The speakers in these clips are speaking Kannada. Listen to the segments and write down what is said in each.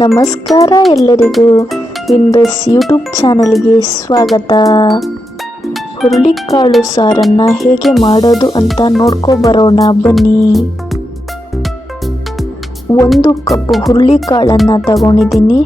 ನಮಸ್ಕಾರ ಎಲ್ಲರಿಗೂ. ಇನ್ವೆಸ್ ಯೂಟ್ಯೂಬ್ ಚಾನಲ್ಗೆ ಸ್ವಾಗತ. ಹುರುಳಿಕಾಳು ಸಾರನ್ನು ಹೇಗೆ ಮಾಡೋದು ಅಂತ ನೋಡ್ಕೊ ಬರೋಣ, ಬನ್ನಿ. ಒಂದು ಕಪ್ ಹುರುಳಿಕಾಳನ್ನು ತಗೊಂಡಿದ್ದೀನಿ.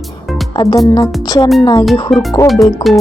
ಅದನ್ನು ಚೆನ್ನಾಗಿ ಹುರ್ಕೋಬೇಕು.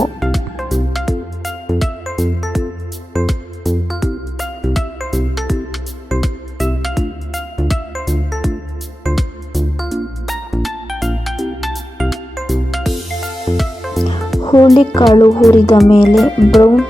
ಹುರುಳಿಕಾಳು ಹುರಿದ ಮೇಲೆ ಬ್ರೌನ್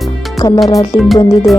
ಕಲರಲ್ಲಿ ಬಂದಿದೆ.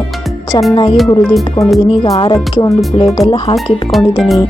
ಚೆನ್ನಾಗಿ ಹುರಿದಿಟ್ಕೊಂಡಿದ್ದೀನಿ. ಈಗ ಆರಕ್ಕೆ ಒಂದು ಪ್ಲೇಟೆಲ್ಲ ಹಾಕಿ ಇಟ್ಕೊಂಡಿದ್ದೀನಿ.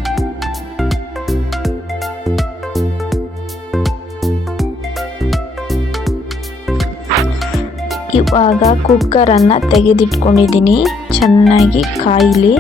ಇವಾಗ ಕುಕ್ಕರನ್ನು ತೆಗೆದಿಟ್ಕೊಂಡಿದ್ದೀನಿ. ಚೆನ್ನಾಗಿ ಕಾಯಿಲಿ.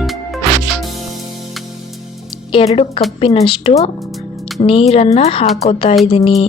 ಎರಡು ಕಪ್ಪಿನಷ್ಟು ನೀರನ್ನು ಹಾಕೋತಾ ಇದ್ದೀನಿ.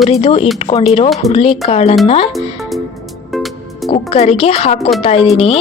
ಹುರಿದು ಇಟ್ಕೊಂಡಿರೋ ಹುರುಳಿಕಾಳನ್ನು ಕುಕ್ಕರಿಗೆ ಹಾಕೋತಾ ಇದ್ದೀನಿ.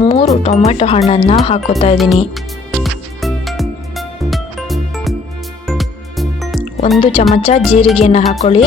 ಮೂರು ಟೊಮೆಟೊ ಹಣ್ಣನ್ನು ಹಾಕೋತಾ ಇದ್ದೀನಿ. ಒಂದು ಚಮಚ ಜೀರಿಗೆಯನ್ನು ಹಾಕೊಳ್ಳಿ.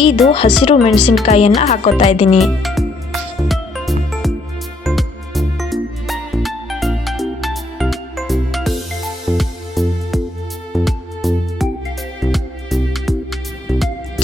ಐದು ಹಸಿರು ಮೆಣಸಿನಕಾಯಿಯನ್ನು ಹಾಕೋತಾ ಇದ್ದೀನಿ.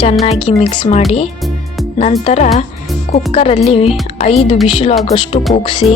ಚೆನ್ನಾಗಿ ಮಿಕ್ಸ್ ಮಾಡಿ ನಂತರ ಕುಕ್ಕರಲ್ಲಿ ಐದು ಬಿಸಿಲು ಆಗೋಷ್ಟು ಕೂಗಿಸಿ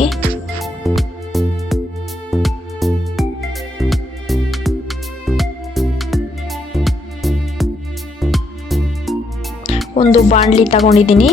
ಬಾಣಲಿ ತಗೊಂಡಿದ್ದೀನಿ.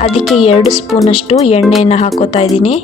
ಅದಕ್ಕೆ ಎರಡು ಸ್ಪೂನಷ್ಟು ಎಣ್ಣೆಯನ್ನು ಹಾಕೋತಾ ಇದ್ದೀನಿ.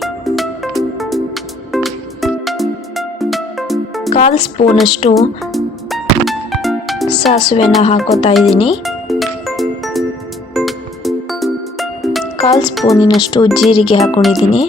ಕಾಲು ಸ್ಪೂನಷ್ಟು ಸಾಸಿವೆನ ಹಾಕೋತಾ ಇದ್ದೀನಿ. ಕಾಲು ಸ್ಪೂನಿನಷ್ಟು ಜೀರಿಗೆ ಹಾಕೊಂಡಿದ್ದೀನಿ.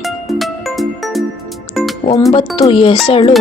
ಒಂಬತ್ತು ಎಸಳು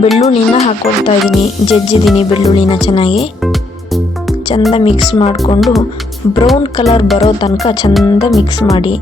ಬೆಳ್ಳುಳ್ಳಿನ ಹಾಕೊಳ್ತಾ ಇದ್ದೀನಿ. ಜಜ್ಜಿದ್ದೀನಿ ಬೆಳ್ಳುಳ್ಳಿನ ಚೆನ್ನಾಗಿ. ಚೆಂದ ಮಿಕ್ಸ್ ಮಾಡಿಕೊಂಡು ಬ್ರೌನ್ ಕಲರ್ ಬರೋ ತನಕ ಚಂದ ಮಿಕ್ಸ್ ಮಾಡಿ.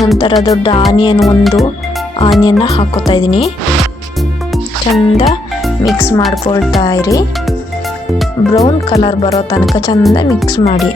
ನಂತರ ದೊಡ್ಡ ಆನಿಯನ್ ಒಂದು ಆನಿಯನ್ನ ಹಾಕೋತಾ ಇದ್ದೀನಿ. ಚಂದ ಮಿಕ್ಸ್ ಮಾಡ್ಕೊಳ್ತಾ ಇರಿ. ಬ್ರೌನ್ ಕಲರ್ ಬರೋ ತನಕ ಚಂದ ಮಿಕ್ಸ್ ಮಾಡಿ.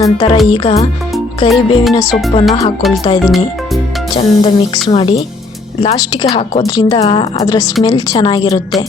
ನಂತರ ಈಗ ಕರಿಬೇವಿನ ಸೊಪ್ಪನ್ನು ಹಾಕ್ಕೊಳ್ತಾ ಇದ್ದೀನಿ. ಚಂದ ಮಿಕ್ಸ್ ಮಾಡಿ. ಲಾಸ್ಟಿಗೆ ಹಾಕೋದ್ರಿಂದ ಅದರ ಸ್ಮೆಲ್ ಚೆನ್ನಾಗಿರುತ್ತೆ.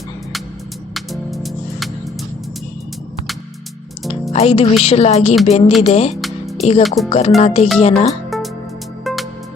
ಐದು ವಿಷಲಾಗಿ ಬೆಂದಿದೆ. ಈಗ ಕುಕ್ಕರ್ನ ತೆಗಿಯೋಣ.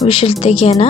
ವಿಷಲ್ ತೆಗಿಯೋಣ.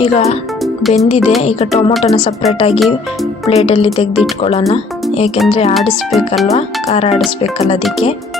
ಈಗ ಬೆಂದಿದೆ. ಈಗ ಟೊಮೊಟೊನ ಸಪ್ರೇಟಾಗಿ ಪ್ಲೇಟಲ್ಲಿ ತೆಗೆದಿಟ್ಕೊಳ್ಳೋಣ. ಏಕೆಂದರೆ ಆಡಿಸ್ಬೇಕಲ್ವ? ಖಾರ ಆಡಿಸ್ಬೇಕಲ್ಲ ಅದಕ್ಕೆ.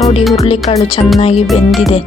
ನೋಡಿ ಹುರುಳಿಕಾಳು ಚೆನ್ನಾಗಿ ಬೆಂದಿದೆ.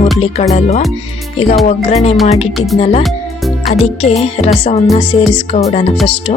ಹುರುಳಿಕಾಳಲ್ವ ಈಗ ಒಗ್ಗರಣೆ ಮಾಡಿಟ್ಟಿದ್ನಲ್ಲ ಅದಕ್ಕೆ ರಸವನ್ನು ಸೇರಿಸ್ಕೊಡೋಣ ಫಸ್ಟು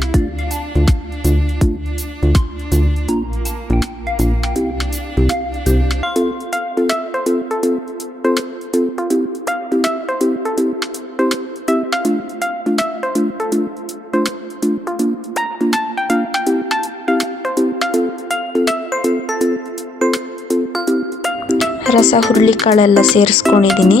ರಸ ಹುರುಳಿಕಾಳೆಲ್ಲ ಸೇರಿಸ್ಕೊಂಡಿದ್ದೀನಿ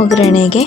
ಒಗ್ಗರಣೆಗೆ.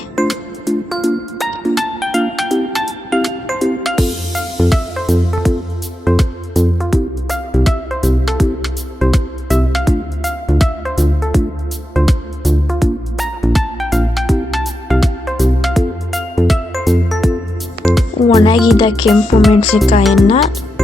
ಒಣಗಿದ ಕೆಂಪು ಮೆಣಸಿನ್ಕಾಯನ್ನು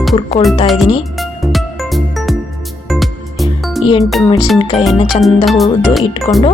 ಹುರ್ಕೊಳ್ತಾ ಇದ್ದೀನಿ ಎಂಟು ಮೆಣಸಿನ್ಕಾಯಿಯನ್ನು ಚೆಂದ ಹುರಿದು ಇಟ್ಕೊಂಡು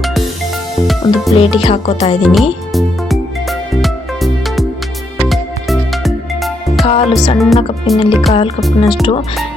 ಒಂದು ಪ್ಲೇಟಿಗೆ ಹಾಕೋತಾ ಇದ್ದೀನಿ. ಕಾಲು ಸಣ್ಣ ಕಪ್ಪಿನಲ್ಲಿ ಕಾಲು ಕಪ್ಪಿನಷ್ಟು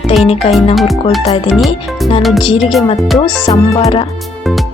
ತೆಂಗಿನಕಾಯಿನ ಹುರ್ಕೊಳ್ತಾ ಇದ್ದೀನಿ. ನಾನು ಜೀರಿಗೆ ಮತ್ತು ಸಂಬಾರ,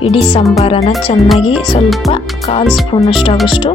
ಇಡೀ ಸಂಬಾರನ ಚೆನ್ನಾಗಿ ಸ್ವಲ್ಪ ಕಾಲು ಸ್ಪೂನಷ್ಟು ಆಗೋಷ್ಟು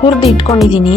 ಹುರಿದು ಇಟ್ಕೊಂಡಿದ್ದೀನಿ.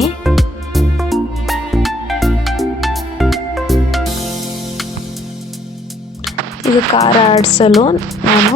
ಇದು ಖಾರ ಆಡಿಸಲು ನಾನು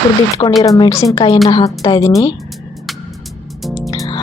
ಹುರಿದಿಟ್ಕೊಂಡಿರೋ ಮೆಣಸಿನ್ಕಾಯನ್ನು ಹಾಕ್ತಾ ಇದ್ದೀನಿ.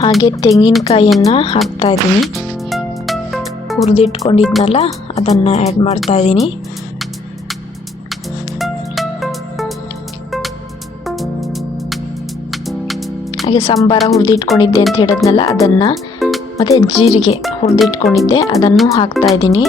ಹಾಗೆ ತೆಂಗಿನಕಾಯಿಯನ್ನು ಹಾಕ್ತಾ ಇದ್ದೀನಿ. ಹುರಿದಿಟ್ಕೊಂಡಿದ್ನಲ್ಲ, ಅದನ್ನು ಆ್ಯಡ್ ಮಾಡ್ತಾ ಇದ್ದೀನಿ. ಹಾಗೆ ಸಾಂಬಾರ ಹುರಿದಿಟ್ಕೊಂಡಿದ್ದೆ ಅಂತ ಹೇಳಿದ್ನಲ್ಲ, ಅದನ್ನು ಮತ್ತು ಜೀರಿಗೆ ಹುರಿದಿಟ್ಕೊಂಡಿದ್ದೆ, ಅದನ್ನು ಹಾಕ್ತಾ ಇದ್ದೀನಿ.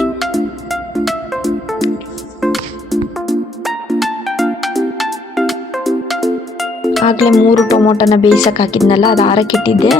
ಆಗಲೇ ಮೂರು ಟೊಮೊಟೊನ ಬೇಯಿಸಕ್ಕೆ ಹಾಕಿದ್ನಲ್ಲ, ಅದು ಆರಕ್ಕೆ ಇಟ್ಟಿದ್ದೆ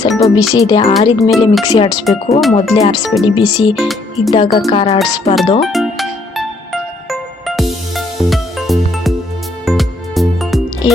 ಸ್ವಲ್ಪ ಬಿಸಿ ಇದೆ, ಆರಿದ ಮೇಲೆ ಮಿಕ್ಸಿ ಆಡಿಸ್ಬೇಕು. ಮೊದಲೇ ಆರಿಸ್ಬೇಡಿ, ಬಿಸಿ ಇದ್ದಾಗ ಖಾರ ಆಡಿಸ್ಬಾರ್ದು.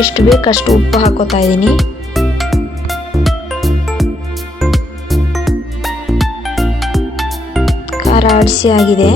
ಎಷ್ಟು ಬೇಕಷ್ಟು ಉಪ್ಪು ಹಾಕೋತಾ ಇದ್ದೀನಿ. ಖಾರ ಆಡಿಸಿ ಆಗಿದೆ.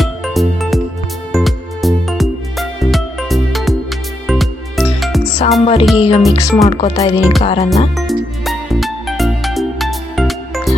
ಸಾಂಬಾರಿಗೆ ಈಗ ಮಿಕ್ಸ್ ಮಾಡ್ಕೋತಾ ಇದ್ದೀನಿ ಖಾರನ್ನು.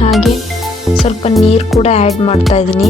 ಹಾಗೆ ಸ್ವಲ್ಪ ನೀರು ಕೂಡ ಆ್ಯಡ್ ಮಾಡ್ತಾ ಇದ್ದೀನಿ.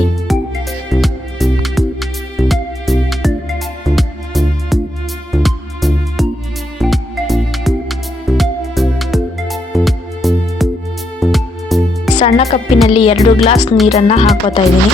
ಸಣ್ಣ ಕಪ್ಪಿನಲ್ಲಿ ಎರಡು ಗ್ಲಾಸ್ ನೀರನ್ನು ಹಾಕೋತಾ ಇದ್ದೀನಿ.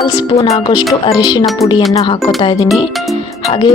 ಕಾಲು ಸ್ಪೂನ್ ಆಗೋಷ್ಟು ಅರಿಶಿನ ಪುಡಿಯನ್ನು ಹಾಕೋತಾ ಇದ್ದೀನಿ. ಹಾಗೆ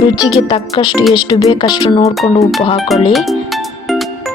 ರುಚಿಗೆ ತಕ್ಕಷ್ಟು ಎಷ್ಟು ಬೇಕಷ್ಟು ನೋಡಿಕೊಂಡು ಉಪ್ಪು ಹಾಕೊಳ್ಳಿ.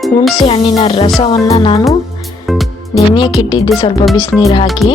ಹುಣಸೆ ಹಣ್ಣಿನ ರಸವನ್ನು ನಾನು ನೆನೆಯಕ್ಕಿಟ್ಟಿದ್ದೆ ಸ್ವಲ್ಪ ಬಿಸಿನೀರು ಹಾಕಿ.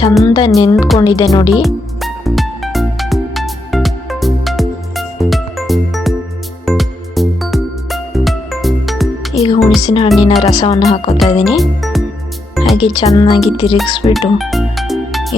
ಚಂದ ನೆನ್ಕೊಂಡಿದೆ ನೋಡಿ. ಈಗ ಹುಣಸಿನ ಹಣ್ಣಿನ ರಸವನ್ನು ಹಾಕೋತಾ ಇದ್ದೀನಿ. ಹಾಗೆ ಚೆನ್ನಾಗಿ ತಿರುಗಿಸ್ಬಿಟ್ಟು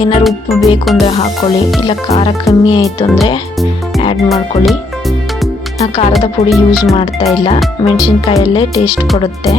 ಏನಾರು ಉಪ್ಪು ಬೇಕು ಅಂದರೆ ಹಾಕ್ಕೊಳ್ಳಿ ಇಲ್ಲ ಖಾರ ಕಮ್ಮಿ ಆಯಿತು ಅಂದರೆ ಆ್ಯಡ್ ಮಾಡ್ಕೊಳ್ಳಿ. ನಾನು ಖಾರದ ಪುಡಿ ಯೂಸ್ ಮಾಡ್ತಾ ಇಲ್ಲ. ಮೆಣಸಿನ್ಕಾಯಲ್ಲೇ ಟೇಸ್ಟ್ ಕೊಡುತ್ತೆ.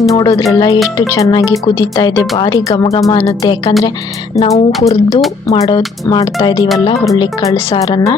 ನೋಡೋದ್ರಲ್ಲ ಎಷ್ಟು ಚೆನ್ನಾಗಿ ಕುದೀತಾ ಇದೆ, ಭಾರಿ ಘಮ ಘಮ ಅನ್ನುತ್ತೆ. ಯಾಕಂದರೆ ನಾವು ಹುರಿದು ಮಾಡೋ ಮಾಡ್ತಾ ಇದ್ದೀವಲ್ಲ ಹುರುಳಿಕಾಳು ಸಾರನ್ನು,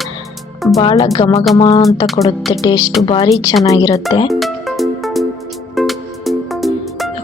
ಭಾಳ ಘಮ ಘಮ ಅಂತ ಕೊಡುತ್ತೆ, ಟೇಸ್ಟು ಭಾರಿ ಚೆನ್ನಾಗಿರುತ್ತೆ.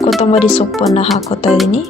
ಕೊತ್ತಂಬರಿ ಸೊಪ್ಪನ್ನು ಹಾಕೋತಾ ಇದ್ದೀನಿ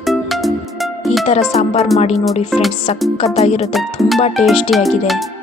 ಈ ಥರ ಸಾಂಬಾರು ಮಾಡಿ ನೋಡಿ ಫ್ರೆಂಡ್ಸ್, ಸಖತ್ತಾಗಿರುತ್ತೆ, ತುಂಬ ಟೇಸ್ಟಿಯಾಗಿದೆ.